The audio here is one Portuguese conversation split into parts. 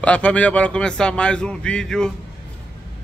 Fala família, bora começar mais um vídeo.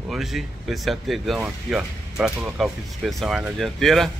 Hoje com esse ategão aqui ó Para colocar o kit de suspensão ar na dianteira.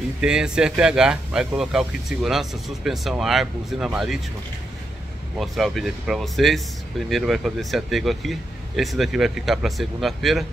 E tem esse FH Vai colocar o kit de segurança, suspensão ar, buzina marítima. Vou mostrar o vídeo aqui para vocês. Primeiro vai fazer esse atego aqui. Esse daqui vai ficar para segunda-feira.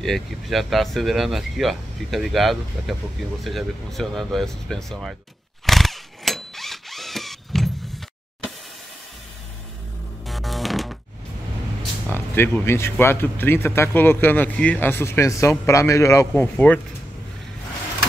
E a equipe já está acelerando aqui ó. Fica ligado, daqui a pouquinho você já vê funcionando a suspensão ar Tego 2430 está colocando aqui a suspensão para melhorar o conforto.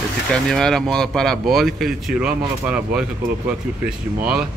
Esse caminhão era mola parabólica, ele tirou a mola parabólica, colocou aqui o feixe de mola.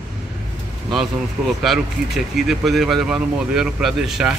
Nós vamos colocar o kit aqui e depois ele vai levar no modelo para deixar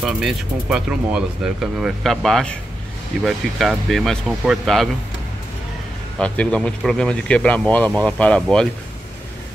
somente com quatro molas. Daí o caminhão vai ficar baixo e vai ficar bem mais confortável. O dá muito problema de quebrar mola, mola parabólica.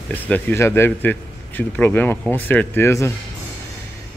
Esse daqui já deve ter tido problema com certeza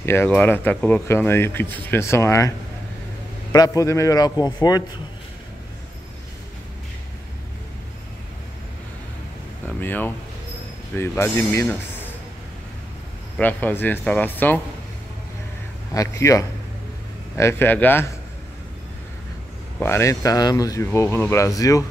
e agora está colocando aí o kit de suspensão ar para poder melhorar o conforto. O caminhão veio lá de Minas para fazer a instalação. Aqui ó, FH 40 anos de Volvo no Brasil.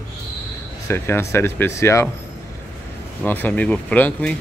Isso aqui é uma série especial. Nosso amigo Franklin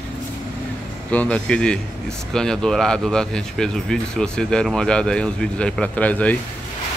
dono daquele Scania dourado lá que a gente fez o vídeo. Se vocês deram uma olhada aí, uns vídeos aí pra trás aí,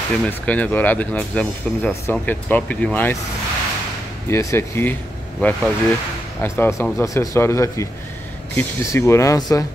tem uma Scania dourada que nós fizemos customização que é top demais. E esse aqui vai fazer a instalação dos acessórios aqui. Kit de segurança,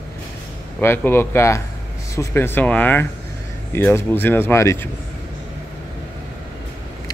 vai colocar suspensão a ar e as buzinas marítimas.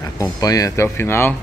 Acompanhe até o final.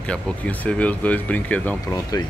Daqui a pouquinho você vê os dois brinquedão pronto aí.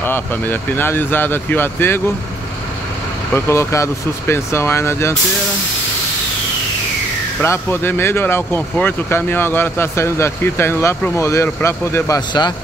Ó família, finalizado aqui o atego Foi colocado suspensão ar na dianteira. Para poder melhorar o conforto O caminhão agora está saindo daqui Está indo lá pro moleiro para poder baixar.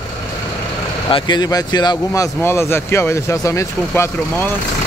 Aqui ele vai tirar algumas molas aqui ó Vai deixar somente com quatro molas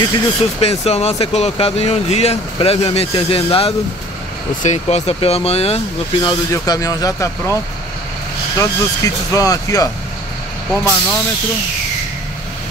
Kit de suspensão nosso é colocado em um dia, previamente agendado. Você encosta pela manhã, no final do dia o caminhão já está pronto. Todos os kits vão aqui, ó, com manômetro,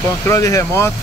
controle remoto.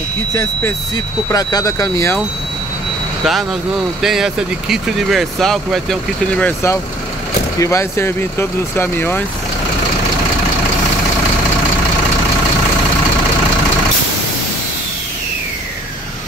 O kit é específico para cada caminhão, tá? Nós não tem essa de kit universal, que vai ter um kit universal que vai servir em todos os caminhões.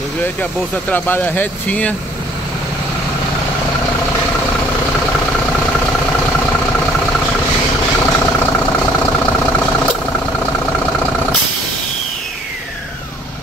Você vê que a bolsa trabalha retinha.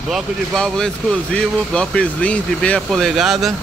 Bloco de válvula exclusivo, bloco slim de meia polegada,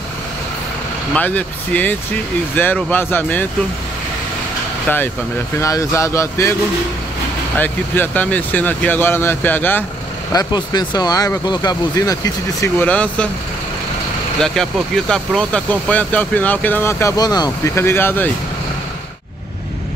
mais eficiente e zero vazamento. Tá aí família, finalizado o atego. A equipe já está mexendo aqui agora no FH. Vai para suspensão ar, vai colocar a buzina, kit de segurança. Daqui a pouquinho tá pronto, acompanha até o final que ainda não acabou não. Fica ligado aí.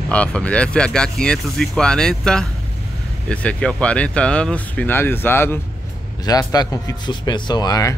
Ó família, FH 540. Esse aqui é o 40 anos, finalizado. Já está com kit de suspensão ar.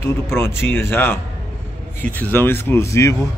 Tudo prontinho já. Kitzão exclusivo.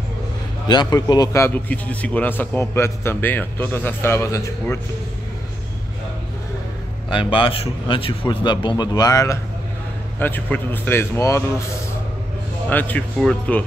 Já foi colocado o kit de segurança completo também, ó. Todas as travas antifurto. Lá embaixo, antifurto da bomba do Arla, antifurto dos três módulos, antifurto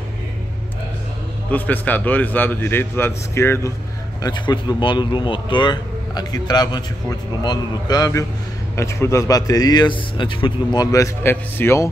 dos pescadores, lado direito, lado esquerdo, antifurto do módulo do motor, aqui trava antifurto do módulo do câmbio, antifurto das baterias, antifurto do módulo FCON.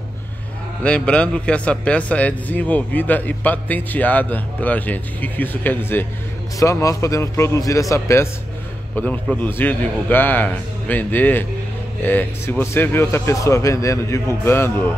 Lembrando que essa peça é desenvolvida e patenteada pela gente. O que, que isso quer dizer? Só nós podemos produzir essa peça podemos produzir, divulgar, vender. É, se você vê outra pessoa vendendo, divulgando,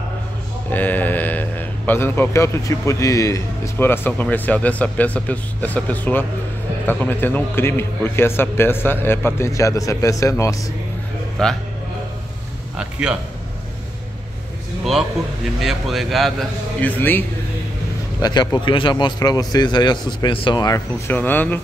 é, fazendo qualquer outro tipo de exploração comercial dessa peça, essa pessoa está cometendo um crime, porque essa peça é patenteada, essa peça é nossa, tá? Aqui ó, bloco de meia polegada slim. Daqui a pouquinho eu já mostro para vocês aí a suspensão ar funcionando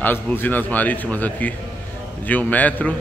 as buzinas marítimas aqui de um metro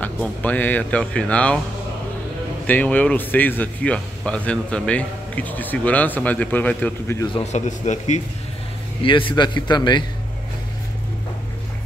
Acompanha aí até o final. Tem um Euro 6 aqui, ó, fazendo também kit de segurança, mas depois vai ter outro videozão só desse daqui. E esse daqui também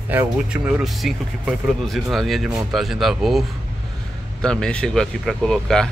é o último Euro 5 que foi produzido na linha de montagem da Volvo. Também chegou aqui para colocar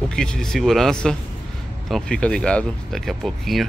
o kit de segurança. Então fica ligado, daqui a pouquinho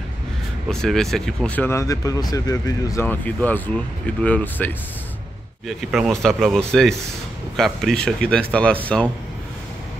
você vê esse aqui funcionando, depois você vê o videozão aqui do azul e do Euro 6. Vim aqui para mostrar para vocês o capricho aqui da instalação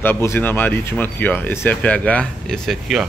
da buzina marítima aqui, ó. Esse FH, esse aqui, ó,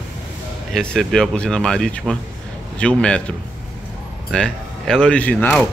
recebeu a buzina marítima de um metro, né? Ela original,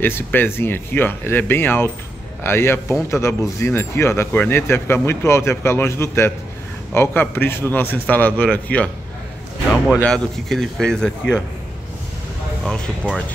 esse pezinho aqui, ó, ele é bem alto. Aí a ponta da buzina aqui, ó, da corneta ia ficar muito alta, ia ficar longe do teto. Olha o capricho do nosso instalador aqui, ó. Dá uma olhada o que, que ele fez aqui, ó. Olha o suporte.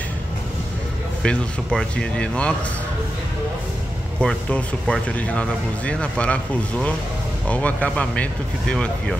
Fez um suportinho de inox. Cortou o suporte original da buzina, parafusou. Olha o acabamento que deu aqui, ó.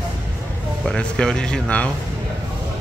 Parece que é original.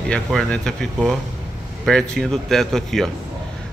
E a corneta ficou pertinho do teto aqui, ó.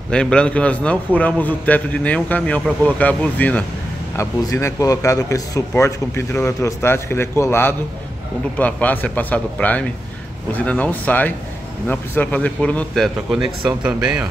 Lembrando que nós não furamos o teto de nenhum caminhão para colocar a buzina. A buzina é colocada com esse suporte com pintura eletrostática, ele é colado com dupla face, é passado prime. A buzina não sai e não precisa fazer furo no teto. A conexão também, ó.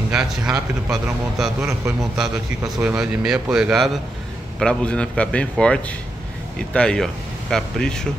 Engate rápido, padrão montadora, foi montado aqui com a solenoide de meia polegada para a buzina ficar bem forte. E tá aí, ó, capricho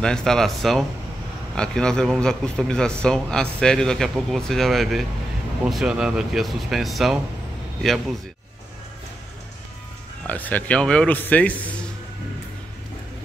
da instalação. Aqui nós levamos a customização a sério, daqui a pouco você já vai ver funcionando aqui a suspensão e a buzina. Esse aqui é um Euro 6.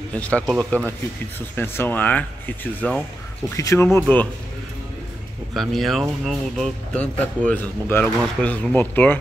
A gente está colocando aqui o kit de suspensão a ar, kitzão. O kit não mudou. O caminhão não mudou tanta coisa. Mudaram algumas coisas no motor.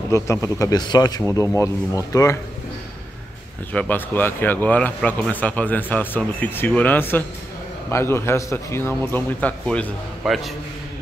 Mudou a tampa do cabeçote, mudou o módulo do motor. A gente vai bascular aqui agora para começar a fazer a instalação do kit de segurança. Mas o resto aqui não mudou muita coisa. A parte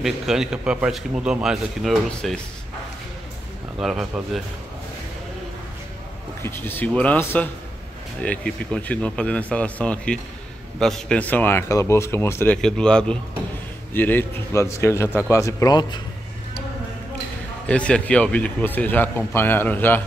mecânica foi a parte que mudou mais aqui no Euro 6. Agora vai fazer o kit de segurança e a equipe continua fazendo a instalação aqui da suspensão ar. Aquela bolsa que eu mostrei aqui do lado direito, do lado esquerdo já está quase pronto. Esse aqui é o vídeo que vocês já acompanharam já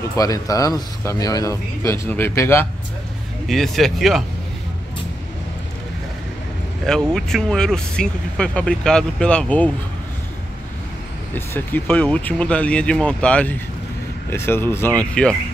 do 40 anos, o caminhão ainda o cliente não veio pegar. E esse aqui, ó, é o último Euro 5 que foi fabricado pela Volvo. Esse aqui foi o último da linha de montagem esse azulzão aqui, ó.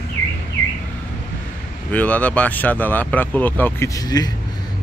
Veio lá da baixada lá para colocar o kit de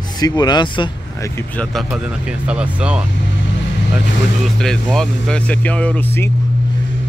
segurança. A equipe já está fazendo aqui a instalação, ó. Antifurto dos três módulos. Então esse aqui é um Euro 5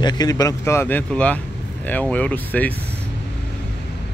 e aquele branco que está lá dentro lá é um Euro 6.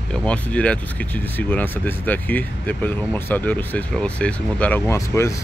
Eu mostro direto os kits de segurança desse daqui. Depois eu vou mostrar do Euro 6 para vocês que mudaram algumas coisas.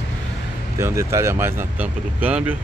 Tem um detalhe a mais na tampa do câmbio.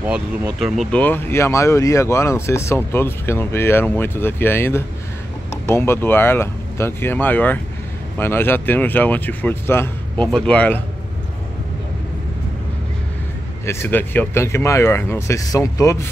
O módulo do motor mudou e a maioria agora, não sei se são todos, porque não vieram muitos aqui ainda. Bomba do Arla, o tanque é maior, mas nós já temos já o antifurto da bomba do Arla. Esse daqui é o tanque maior, não sei se são todos,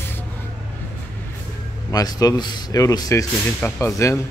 mas todos Euro 6 que a gente está fazendo.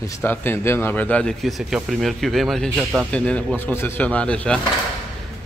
A gente está atendendo, na verdade aqui esse aqui é o primeiro que vem, mas a gente já está atendendo algumas concessionárias já.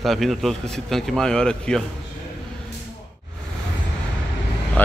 Tá vindo todos com esse tanque maior aqui, ó.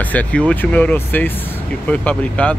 Esse aqui é o último Euro 6 que foi fabricado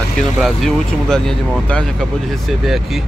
aqui no Brasil, o último da linha de montagem, acabou de receber aqui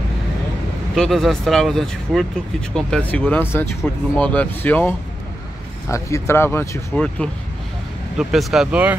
todas as travas antifurto, kit completo de segurança, antifurto do modo Epsilon, aqui trava antifurto do pescador,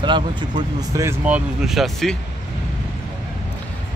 trava antifurto dos três módulos do chassi.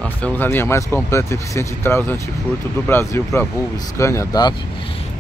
Nós temos a linha mais completa e eficiente de travas antifurto do Brasil para Volvo, Scania, DAF,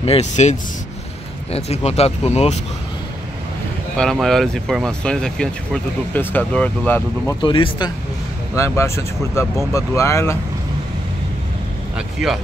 Mercedes. Entre em contato conosco para maiores informações, aqui antifurto do pescador do lado do motorista. Lá embaixo antifurto da bomba do Arla. Aqui ó,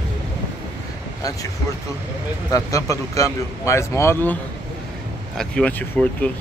antifurto da tampa do câmbio mais módulo. Aqui o antifurto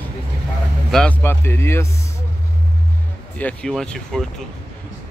das baterias. E aqui o antifurto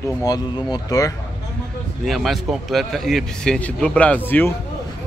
do módulo do motor. Linha mais completa e eficiente do Brasil.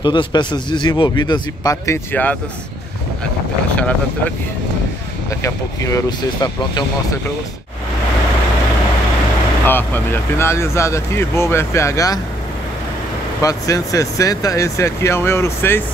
Todas as peças desenvolvidas e patenteadas aqui pela Charada Truck. Daqui a pouquinho o Euro 6 está pronto e eu mostro aí pra você. Ó, família, finalizado aqui, Volvo FH 460. Esse aqui é um Euro 6.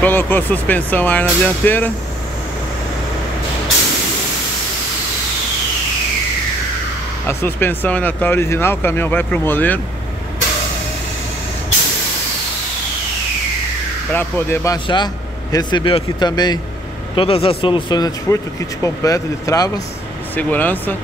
Colocou suspensão ar na dianteira. A suspensão ainda está original, o caminhão vai para o moleiro. Para poder baixar, recebeu aqui também todas as soluções antifurto, kit completo de travas, segurança,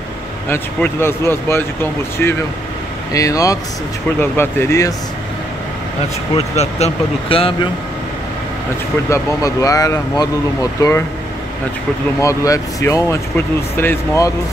antifurto das duas boias de combustível em inox, antifurto das baterias, antifurto da tampa do câmbio, antifurto da bomba do ar, módulo do motor, antifurto do módulo Epsilon, antifurto dos três módulos,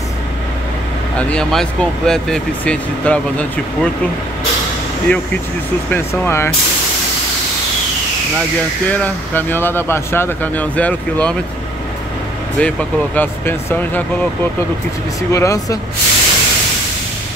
a linha mais completa e eficiente de travas antifurto e o kit de suspensão a ar. Na dianteira, caminhão lá da Baixada, caminhão 0 km, veio para colocar a suspensão e já colocou todo o kit de segurança.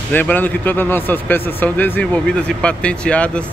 Lembrando que todas as nossas peças são desenvolvidas e patenteadas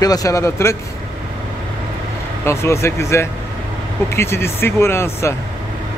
pela Charada Truck. Então se você quiser o kit de segurança,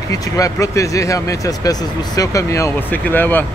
kit que vai proteger realmente as peças do seu caminhão, você que leva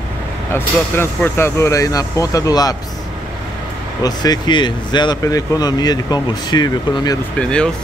a sua transportadora aí na ponta do lápis. Você que zela pela economia de combustível, economia dos pneus,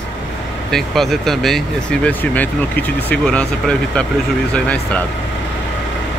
tem que fazer também esse investimento no kit de segurança para evitar prejuízo aí na estrada.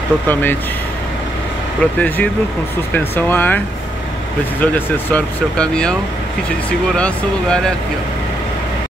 Totalmente protegido, com suspensão a ar. Precisou de acessório para o seu caminhão, kit de segurança, o lugar é aqui, ó.